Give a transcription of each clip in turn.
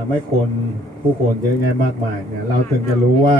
ทำให้คนผู้คนเยอะแยะมากมายเนี่ยเราถึงจะรู้ว่า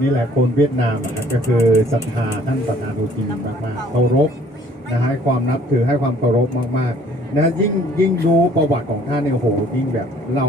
นี่แหละคนเวียดนามอะก็คือศรัทธาท่านประธานโฮจิมินห์มากเคารพนะให้ความนับถือให้ความเคารพมากๆนะยิ่งยิ่งรู้ประวัติของท่านเนี่ยโอ้โหยิ่งแบบเรา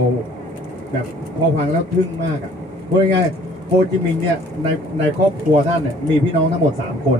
แบบพอฟังแล้วทึ่งมากอะพูดง่ายโฮจิมินห์เนี่ยในในครอบครัวท่านเนี่ยมีพี่น้องทั้งหมดสามคน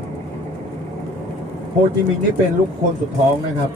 โฮจิมินห์นี่เป็นลูกคนสุดท้องนะครับ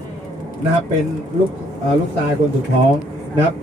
นะครับเป็นลูกลูกชายคนสุดท้องนะครับ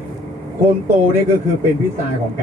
คนโตนี่ก็คือเป็นพี่ชายของแก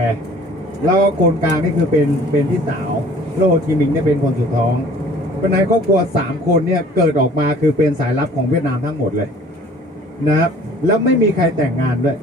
แล้วคนกลางนี่คือเป็นเป็นพี่สาวแล้วโฮจิมินห์เนี่ยเป็นคนสุดท้องเป็นในครอบครัวสามคนเนี่ยเกิดออกมาคือเป็นสายลับของเวียดนามทั้งหมดเลยนะครับ แล้วไม่มีใครแต่งงานด้วย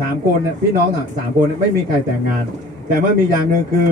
สามคนเนี่ยพี่น้องอะสามคนนี่ไม่มีใครแต่งงาน แต่ว่ามีอย่างหนึ่งคือ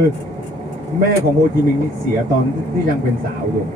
แม่ของโฮจิมินห์นี่เสียตอนที่ยังเป็นสาวอยู่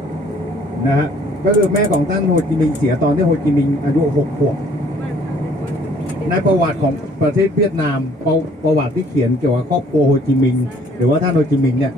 นะฮะก็คือแม่ของท่านโฮจิมินห์เสียตอนที่โฮจิมินห์อายุหกขวบ ในประวัติของประเทศเวียดนามประประวัติที่เขียนเกี่ยวกับครอบครัวโฮจิมินห์หรือว่าท่านโฮจิมินห์เนี่ย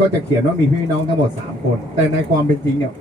ก็จะเขียนว่ามีพี่น้องทั้งหมดสามคน แต่ในความเป็นจริงเนี่ย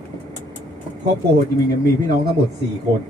ครอบครัวโฮจิมินห์เนี่ยมีพี่น้องทั้งหมดสี่คน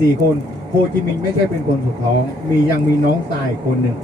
สี่คนโฮจิมินห์ไม่ใช่เป็นคนสุดท้อง มียังมีน้องชายคนหนึ่ง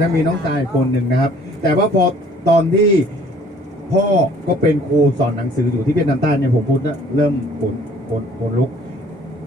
ยังมีน้องชายคนหนึ่งนะครับ แต่ว่าพอตอนที่พ่อก็เป็นครูสอนหนังสืออยู่ที่เวียดนามใต้เนี่ยผมพูดนะเริ่มขนขนขนลุก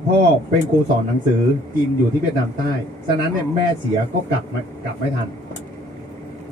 พ่อเป็นครูสอนหนังสือกินอยู่ที่เวียดนามใต้ ฉะนั้นเนี่ยแม่เสียก็กลับมากลับไม่ทัน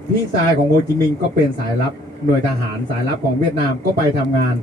พี่ชายของโฮจิมินห์ก็เป็นสายลับหน่วยทหารสายลับของเวียดนามก็ไปทำงาน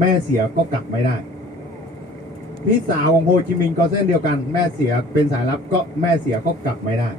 แม่เสียก็กลับไม่ได้ พี่สาวของโฮจิมินห์ก็เส้นเดียวกัน แม่เสียเป็นสายลับก็แม่เสียก็กลับไม่ได้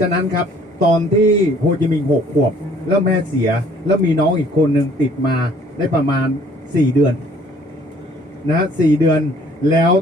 ฉะนั้นครับตอนที่โฮจิมินห์หกขวบ แล้วแม่เสียแล้วมีน้องอีกคนหนึ่งติดมาได้ประมาณสี่เดือนนะสี่เดือนแล้ว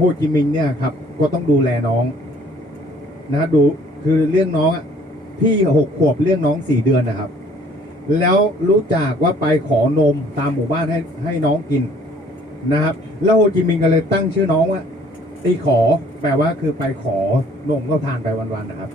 ฮจิมินห์เนี่ยครับ ก็ต้องดูแลน้องนะดูคือเลี้ยงน้องอะพี่หกขวบเลี้ยงน้องสี่เดือนนะครับ แล้วรู้จักว่าไปขอนมตามหมู่บ้านให้ให้น้องกินนะครับ แล้วโฮจิมินห์ก็เลยตั้งชื่อน้องว่าตีขอแปลว่าคือไปขอนมก็ทานไปวันๆนะครับ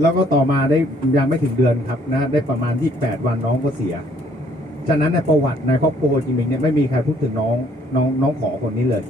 แล้วก็ต่อมาได้ยังไม่ถึงเดือนครับนะ ได้ประมาณที่8วันน้องก็เสีย ฉะนั้นในประวัติในครอบครัวโฮจิมินห์เนี่ยไม่มีใครพูดถึงน้องน้องน้องขอคนนี้เลย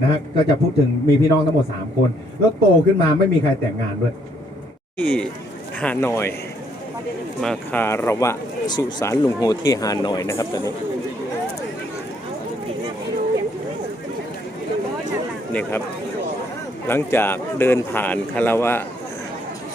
นะฮะก็จะพูดถึงมีพี่น้องทั้งหมด 3 คน แล้วโตขึ้นมาไม่มีใครแต่งงานด้วย ที่ฮานอย มาคารวะ สุสานลุงโฮที่ฮานอยนะครับตอนนี้นี่ครับ หลังจากเดินผ่านคารวะ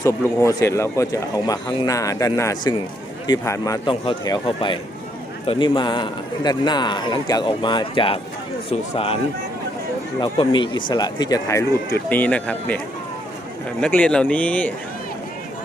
ศพลุงโฮเสร็จเราก็จะออกมาข้างหน้าด้านหน้าซึ่งที่ผ่านมาต้องเข้าแถวเข้าไป ตอนนี้มาด้านหน้าหลังจากออกมาจากสุสาน เราก็มีอิสระที่จะถ่ายรูปจุดนี้นะครับเนี่ยนักเรียนเหล่านี้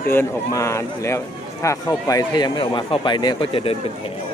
เดินออกมาแล้วถ้าเข้าไปถ้ายังไม่ออกมาเข้าไปเนี่ยก็จะเดินเป็นแถว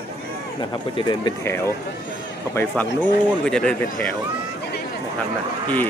นะครับ ก็จะเดินเป็นแถว เข้าไปฝั่งนู้นก็จะเดินเป็นแถวนะครับนะที่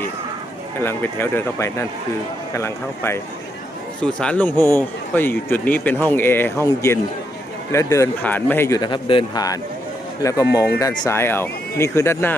กำลังเป็นแถวเดินเข้าไปนั่นคือกำลังเข้าไปสุสานลุงโฮก็อยู่จุดนี้เป็นห้องแอร์ห้องเย็น แล้วเดินผ่านไม่ให้หยุดนะครับ เดินผ่าน แล้วก็มองด้านซ้ายเอา นี่คือด้านหน้า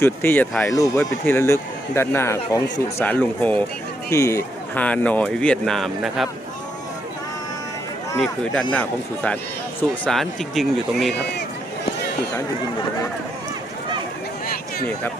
จุดที่จะถ่ายรูปไว้เป็นที่ระลึกด้านหน้าของสุสานลุงโฮที่ฮานอยเวียดนามนะครับ นี่คือด้านหน้าของสุสานสุสานจริง ๆ อยู่ตรงนี้ครับ สุสานจริงๆอยู่ตรงนี้นี่ครับ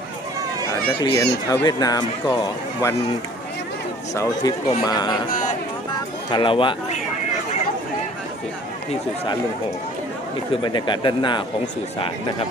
นักเรียนชาวเวียดนามก็วันเสาร์อาทิตย์ก็มาคารวะที่สุสานลุงโฮนี่คือบรรยากาศด้านหน้าของสุสานนะครับ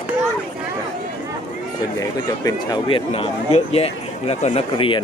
ส่วนใหญ่ก็จะเป็นชาวเวียดนามเยอะแยะแล้วก็นักเรียน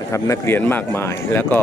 นะครับนักเรียนมากมาย แล้วก็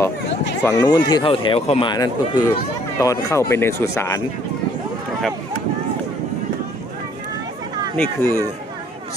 ฝั่งนู้นที่เข้าแถวเข้ามานั่นก็คือตอนเข้าไปในสุสานนะครับ นี่คือ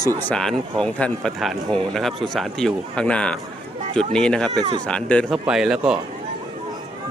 สุสานของท่านประธานโฮนะครับ สุสานที่อยู่ข้างหน้าจุดนี้นะครับเป็นสุสานเดินเข้าไปแล้วก็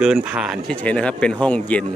เดินผ่านเฉยๆนะครับ เป็นห้องเย็น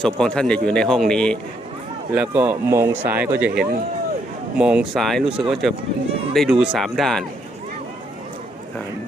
ศพของท่านจะอยู่ในห้องนี้ แล้วก็มองซ้ายก็จะเห็น มองซ้ายรู้สึกว่าจะได้ดูสามด้าน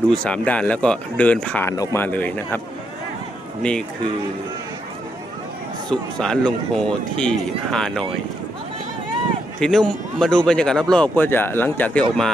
ดูสามด้านแล้วก็เดินผ่านออกมาเลยนะครับ นี่คือสุสานลงโฮที่ฮานอย ทีนี้มาดูบรรยากาศรอบๆก็จะหลังจากที่ออกมา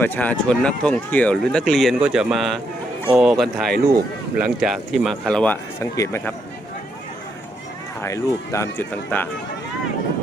ประชาชนนักท่องเที่ยว หรือนักเรียนก็จะมาออกันถ่ายรูปหลังจากที่มาคารวะสังเกตไหมครับ ถ่ายรูปตามจุดต่างๆ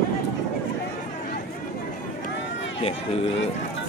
เนี่ยคือ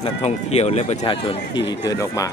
นักท่องเที่ยวและประชาชนที่เดินออกมา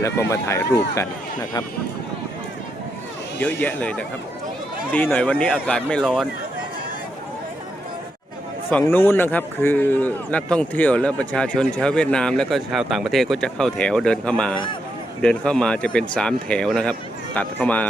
แล้วก็มาถ่ายรูปกันนะครับ เยอะแยะเลยนะครับ ดีหน่อยวันนี้อากาศไม่ร้อน ฝั่งนู้นนะครับคือนักท่องเที่ยวและประชาชนชาวเวียดนาม และก็ชาวต่างประเทศก็จะเข้าแถวเดินเข้ามา เดินเข้ามาจะเป็นสามแถวนะครับ ตัดเข้ามา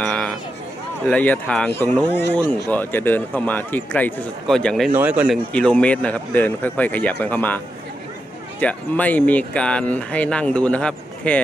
ระยะทางตรงนู้นก็จะเดินเข้ามาที่ใกล้ที่สุดก็อย่างน้อยๆก็หนึ่งกิโลเมตรนะครับ เดินค่อย ๆ ขยับกันเข้ามา จะไม่มีการให้นั่งดูนะครับ แค่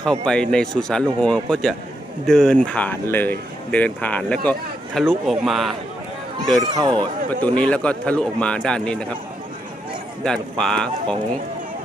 เข้าไปในสุสานลุงโฮก็จะเดินผ่านเลย เดินผ่านแล้วก็ทะลุออกมาเดินเข้าประตูนี้แล้วก็ทะลุออกมาด้านนี้นะครับ ด้านขวาของ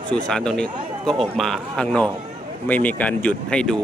สุสานตรงนี้ก็ออกมาข้างนอก ไม่มีการหยุดให้ดู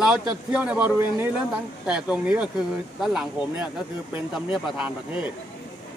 เราจะเที่ยวในบริเวณนี้เริ่มตั้งแต่ตรงนี้ก็คือด้านหลังผมเนี่ยก็คือเป็นทำเนียบประธานประเทศ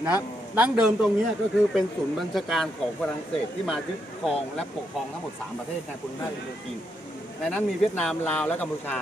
นะดั้งเดิมตรงนี้ก็คือเป็นศูนย์บัญชาการของฝรั่งเศสที่มายึดครองและปกครองทั้งหมด 3 ประเทศในภูมิภาอินโดจีนในนั้นมีเวียดนามลาวและกัมพูชา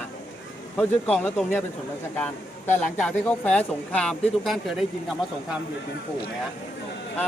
เขายึดครองแล้วตรงนี้เป็นศูนย์บัญชาการ แต่หลังจากที่เขาแพ้สงครามที่ทุกท่านเคยได้ยินคำว่าสงครามเดือดเดือนปู่ไหมฮะ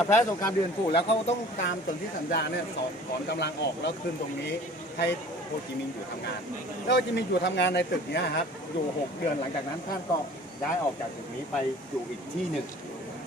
แพ้สงครามเดือนปู่แล้วเขาต้องตามสนธิสัญญาเนี่ยสอนถอนกำลังออกแล้วขึ้นตรงนี้ให้ โฮจิมินห์อยู่ทำงานแล้วโฮจิมินห์อยู่ทำงานในตึกเนี้ยครับอยู่ 6 เดือนหลังจากนั้นท่านก็ย้ายออกจากตึกนี้ไปอยู่อีกที่หนึ่ง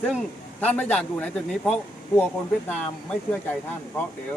ซึ่งท่านไม่อยากอยู่ในตึกนี้เพราะกลัวคนเวียดนามไม่เชื่อใจท่าน เพราะเดี๋ยว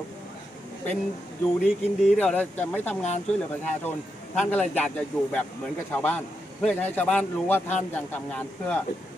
เป็นอยู่ดีกินดีเดี๋ยวเราจะไม่ทำงานช่วยเหลือประชาชน ท่านก็เลยอยากจะอยู่แบบเหมือนกับชาวบ้าน เพื่อจะให้ชาวบ้านรู้ว่าท่านยังทำงานเพื่อ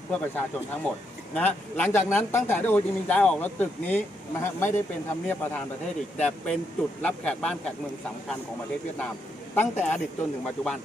เพื่อประชาชนทั้งหมด นะฮะหลังจากนั้นตั้งแต่ได้โฮจิมินห์ย้ายออกแล้วตึกนี้นะฮะไม่ได้เป็นทำเนียบประธานประเทศอีก แต่เป็นจุดรับแขกบ้านแขกเมืองสำคัญของประเทศเวียดนาม ตั้งแต่อดีตจนถึงปัจจุบัน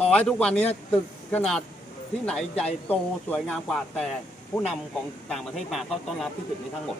ต่อให้ทุกวันนี้ตึกขนาดที่ไหนใหญ่โตสวยงามกว่าแต่ผู้นำของต่างประเทศมาเข้าต้อนรับที่ตึกนี้ทั้งหมด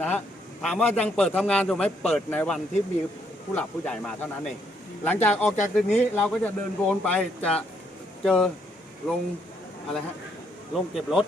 นะฮะถามว่ายังเปิดทำงานอยู่ไหมเปิดในวันที่มีผู้หลักผู้ใหญ่มาเท่านั้นเองหลังจากออกจากตึกนี้เราก็จะเดินโวนไปจะเจอลงอะไรฮะลงเก็บรถ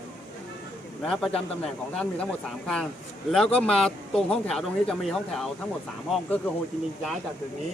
นะครับประจำตำแหน่งของท่านมีทั้งหมด3ข้าง แล้วก็มาตรงห้องแถวตรงนี้จะมีห้องแถวทั้งหมด 3 ห้องก็คือโฮจิมินห์ย้ายจากตึกนี้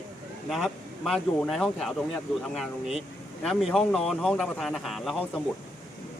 นะครับ มาอยู่ในห้องแถวตรงเนี้ยอยู่ทำงานตรงนี้นะมีห้องนอนห้องรับประทานอาหารและห้องสมุด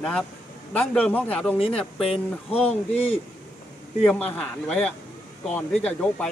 นะครับดั้งเดิมห้องแถวตรงนี้เนี่ยเป็นห้องที่เตรียมอาหารไว้อะก่อนที่จะยกไป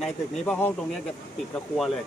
ในตึกนี้เพราะห้องตรงเนี้ยจะติดกับครัวเลย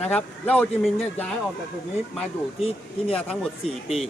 นะครับแล้วโฮจิมินห์เนี่ยย้ายออกจากตึกนี้มาอยู่ที่ที่เนี่ยทั้งหมด 4 ปี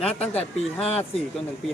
นะตั้งแต่ปี 54 จนถึงปี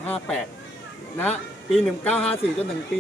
58 นะปี 1954 จนถึงปี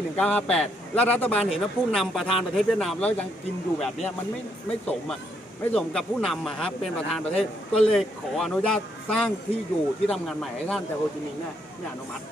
1958 แล้วรัฐบาลเห็นว่าผู้นำประธานประเทศเวียดนามแล้วยังกินอยู่แบบนี้มันไม่ไม่สมอะไม่สมกับผู้นำอะครับเป็นประธานประเทศก็เลยขออนุญาตสร้างที่อยู่ที่ทำงานใหม่ให้ท่านแต่โฮจิมินห์เนี่ยไม่อนุมัติ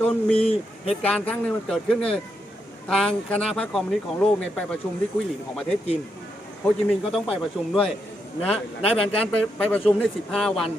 จนมีเหตุการณ์ครั้งหนึงมันเกิดขึ้นเลยทางคณะพรรคคอมมิวนิสต์ของโลกเนี่ยไปประชุมที่กุ้ยหลินของประเทศจีนโฮจิมินห์ก็ต้องไปประชุมด้วยนะในแผนการไปไปประชุมได้ 15 วัน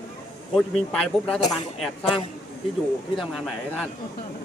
โฮจิมินไปปุ๊บรัฐบาลก็แอบสร้างที่อยู่ที่ทำงานใหม่ให้ท่าน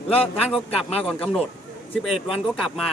แล้วท่านก็กลับมาก่อนกำหนด 11 วันก็กลับมา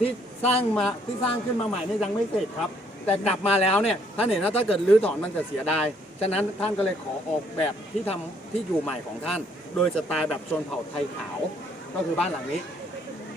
ที่สร้างมาที่สร้างขึ้นมาใหม่เนี่ยยังไม่เสร็จครับ แต่กลับมาแล้วเนี่ยท่านเห็นว่าถ้าเกิดรื้อถอนมันจะเสียดายฉะนั้นท่านก็เลยขอออกแบบที่ทำที่อยู่ใหม่ของท่าน โดยสไตล์แบบชนเผ่าไทยขาว ก็คือบ้านหลังนี้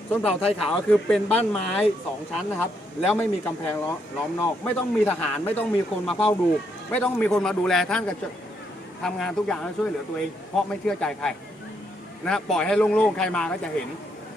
ชนเผ่าไทยขาวก็คือเป็นบ้านไม้สองชั้นนะครับ แล้วไม่มีกำแพงล้อล้อมนอก ไม่ต้องมีทหารไม่ต้องมีคนมาเฝ้าดู ไม่ต้องมีคนมาดูแลท่านก็จะ ทำงานทุกอย่างแล้วช่วยเหลือตัวเอง เพราะไม่เชื่อใจใครนะปล่อยให้โล่งๆใครมาก็จะเห็น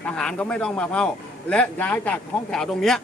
ทหารก็ไม่ต้องมาเฝ้า และย้ายจากห้องแถวตรงเนี้ย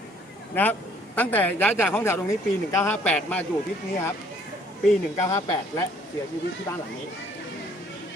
นะครับตั้งแต่ย้ายจากห้องแถวตรงนี้ปี 1958 มาอยู่ที่นี่ครับปี 1958 และเสียชีวิตที่บ้านหลังนี้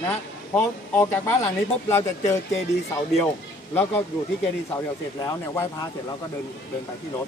นะพอออกจากบ้านหลังนี้ปุ๊บเราจะเจอเจดีย์เสาเดียว แล้วก็อยู่ที่เจดีย์เสาเดียวเสร็จแล้วเนี่ยไหว้พระเสร็จแล้วก็เดินเดินไปที่รถ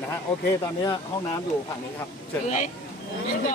นะฮะโอเค ตอนนี้ห้องน้ำอยู่ฝั่งนี้ครับเชิญครับ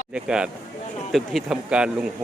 บรรยากาศตึกที่ทำการลุงโฮ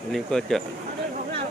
อันนี้ก็จะ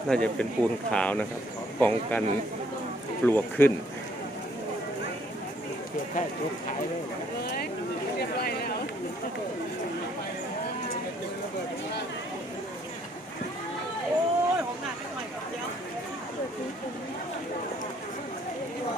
น่าจะเป็นปูนขาวนะครับป้องกันปลวกขึ้นแค่จุดขายเลยเรียบร้อยแล้วโอ้ยของหนักไปหน่อยเดี๋ยว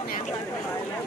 แหนมร้อยแล้ว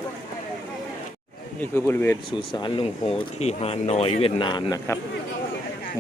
นี่คือบริเวณสุสานลุงโฮที่ฮานอยเวียดนามนะครับ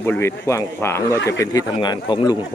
บริเวณกว้างขวางก็จะเป็นที่ทำงานของลุงโฮ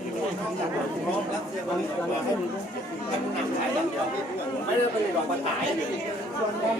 ไม่ได้ผลิตออกมาขายส่วนของ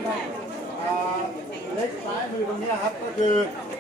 เล็กซ้ายมือตรงนี้ครับ ก็คือ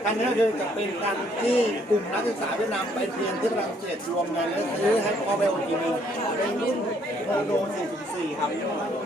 อันนี้คือจะเป็นการที่กลุ่มนักศึกษาเวียดนามไปเรียนที่ฝรั่งเศสรวมกันแล้วซื้อให้พอไปโอทีนึงเป็นรุ่นโมโด404ครับ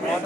แล้ว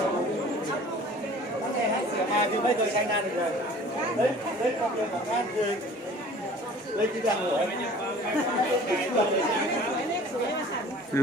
ตั้งแต่ให้เสียมาคือไม่เคยใช้งานเลยเล็กเล็กความเร็วของท่านคือเล็กที่ดังหัว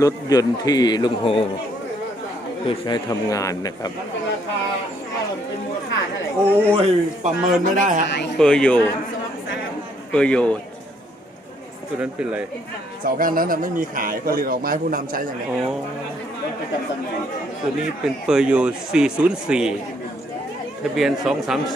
รถยนต์ที่ลุงโฮเพื่อใช้ทำงานนะครับมันเป็นราคาถ้ามันเป็นมูลค่าเท่าไหร่โอ้ย ประเมินไม่ได้ฮะเปอร์โยเปอร์โยตัวนั้นเป็นอะไรเสาการนั้นน่ะไม่มีขายผลิตออกมาให้ผู้นำใช้อย่างเดียวอ๋อประจำตำแหน่งตัวนี้เป็นเปอร์โย404 ทะเบียน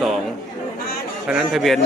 232คันนั้นทะเบียน 158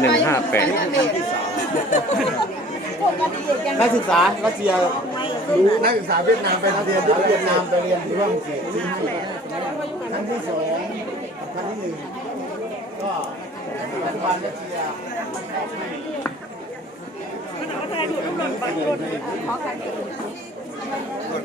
นักศึกษารัสเซีย รู้นักศึกษาเวียดนามไปเรียนที่เวียดนามไปเรียนที่ฝรั่งเศสที่ชั้นที่สองชั้นที่หนึ่งก็ปัจจุบันรัสเซีย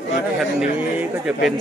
อีกคันนี้ก็จะเป็น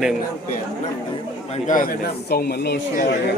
481มันก็ทรงเหมือนโรลส์รอยซ์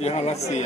ยี่ห้อรัสเซีย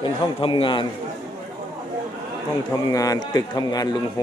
เป็นห้องทำงาน ห้องทำงานตึกทำงานลุงโฮ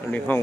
อันนี้ห้อง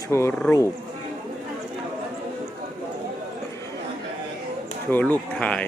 โชว์รูป โชว์รูปถ่าย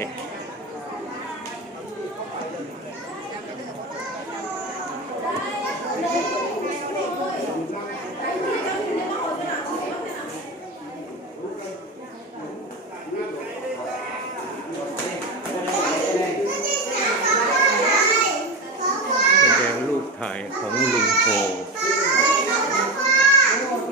แสดงรูปถ่าย ของลุงโฮ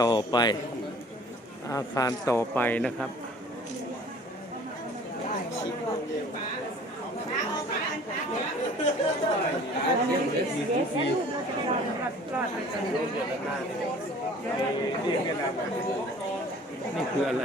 ต่อไป อาคารต่อไปนะครับ นี่คืออะไร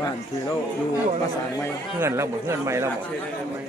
บ้านที่เราอยู่ภาษาไม่เพื่อนเราหมดเพื่อนใหม่เราหมด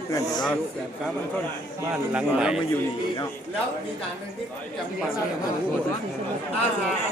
เพื่อนที่เราแบบครับมันต้นบ้านหลังใหม่เรามาอยู่นี่เนาะแล้วมีการหนึ่งที่จำเป็นต้องพูดอาหาร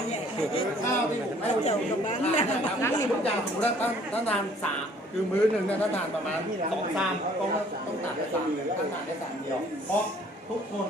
ข้าวที่ผมให้เจ้ากับบ้านนั่งทุกอย่างสมมติว่าถ้าทานสามคือมื้อหนึ่งเนี่ยถ้าทานประมาณสองชามต้องต้องตัดได้สามถ้าทานได้สามเดียวเพราะทุกคน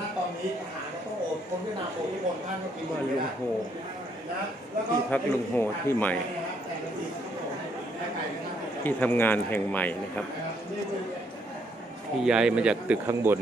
ณตอนนี้อาหารต้องอดคนที่นาโอทุกคนท่านก็กินบ้านไม่ลุงได้โฮ นะแล้วก็ที่พักลุงโฮที่ใหม่ ที่ทำงานแห่งใหม่นะครับ ที่ย้ายมาจากตึกข้างบน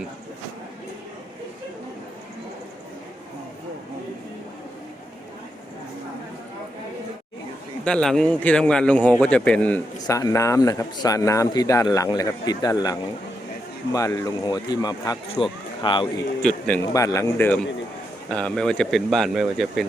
ด้านหลังที่ทำงานลุงโฮก็จะเป็นสระน้ำนะครับสระน้ำที่ด้านหลังเลยครับติดด้านหลังบ้านลุงโฮที่มาพักชั่ว คราวอีกจุดหนึ่งบ้านหลังเดิม ไม่ว่าจะเป็นบ้านไม่ว่าจะเป็น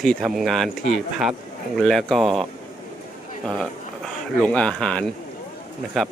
ที่ทำงานที่พักแล้วก็โรงอาหารนะครับ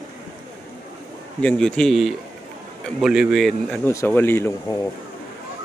ยังอยู่ที่บริเวณอนุสาวรีย์ลุงโฮ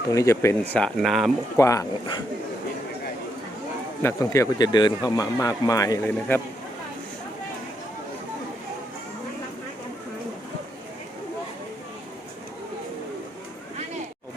ตรงนี้จะเป็นสระน้ำกว้าง นักท่องเที่ยวก็จะเดินเข้ามามากมายเลยนะครับ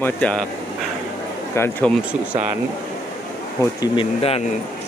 มาจากการชมสุสานโฮจิมินห์ด้าน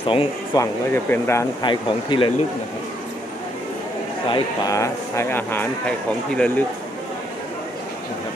สองฝั่งก็จะเป็นร้านขายของที่ระลึกนะครับ ซ้ายขวาขายอาหารขายของที่ระลึกนะครับ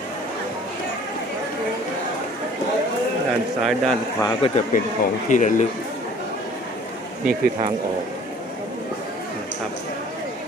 ด้านซ้ายด้านขวาก็จะเป็นของที่ระลึก นี่คือทางออกนะครับ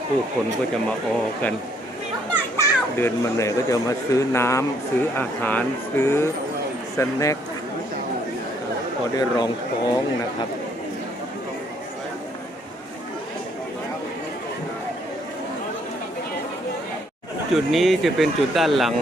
ผู้คนก็จะมาออกัน ดินมาเหนื่อยก็จะมาซื้อน้ำซื้ออาหารซื้อสแน็คพอได้รองท้องนะครับจุดนี้จะเป็นจุดด้านหลัง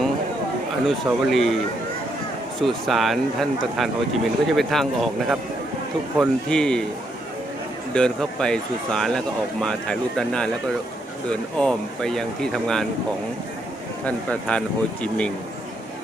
อนุสาวรีย์สุสานท่านประธานโฮจิมินห์ก็จะเป็นทางออกนะครับ ทุกคนที่เดินเข้าไปสุสานแล้วก็ออกมาถ่ายรูปด้านหน้า แล้วก็เดินอ้อมไปยังที่ทำงานของ ท่านประธานโฮจิมินห์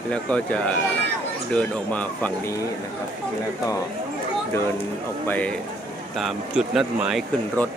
แล้วก็จะเดินออกมาฝั่งนี้นะครับ แล้วก็เดินออกไปตามจุดนัดหมายขึ้นรถ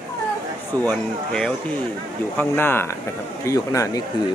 ส่วนแถวที่อยู่ข้างหน้านะครับที่อยู่ข้างหน้านี่คือ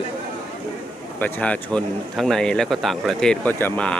ประชาชนทั้งในและก็ต่างประเทศก็จะมา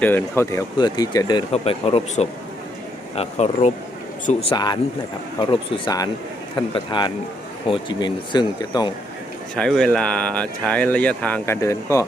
เดินเข้าแถวเพื่อที่จะเดินเข้าไปเคารพศพอ่าเคารพสุสานนะครับเคารพสุสานท่านประธานโฮจิมินห์ซึ่งจะต้อง ใช้เวลาใช้ระยะทางการเดินก็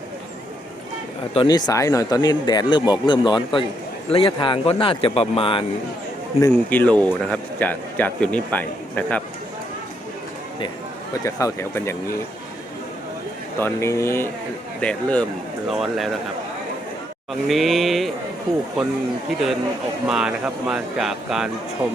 ตอนนี้สายหน่อยตอนนี้แดดเริ่มออกเริ่มร้อนก็ระยะทางก็น่าจะประมาณ 1 กิโลนะครับจากจากจุดนี้ไปนะครับเนี่ยก็จะเข้าแถวกันอย่างนี้ ตอนนี้แดดเริ่มร้อนแล้วนะครับฝั่งนี้ผู้คนที่เดินออกมานะครับมาจากการชม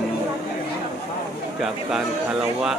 จากการคารวะ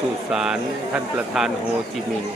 สุสานท่านประธานโฮจิมินห์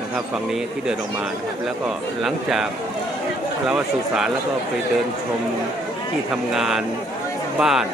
นะครับฝั่งนี้ที่เดินออกมานะครับ แล้วก็หลังจากคารวสุสานแล้วก็ไปเดินชมที่ทำงานบ้าน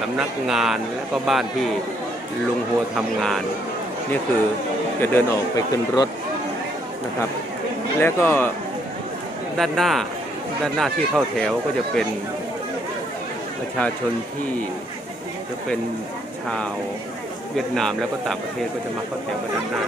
สำนักงานแล้วก็บ้านที่ลุงโฮทำงาน นี่คือจะเดินออกไปขึ้นรถนะครับ แล้วก็ด้านหน้าด้านหน้าที่เข้าแถวก็จะเป็นประชาชนที่จะเป็นชาว เวียดนามแล้วก็ต่างประเทศก็จะมาเข้าแถวกันด้านหน้า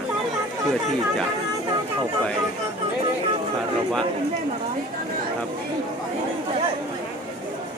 เพื่อที่จะเข้าไปคารวะครับ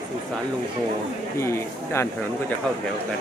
สุสานลุงโฮที่ด้านถนนก็จะเข้าแถวกัน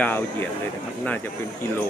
ยาวเหยียดเลยนะครับ น่าจะเป็นกิโล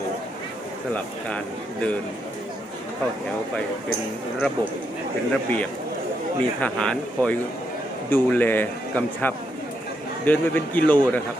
สลับการเดินเข้าแถวไปเป็นระบบเป็นระเบียบ มีทหารคอยดูแลกำชับ เดินไปเป็นกิโลนะครับ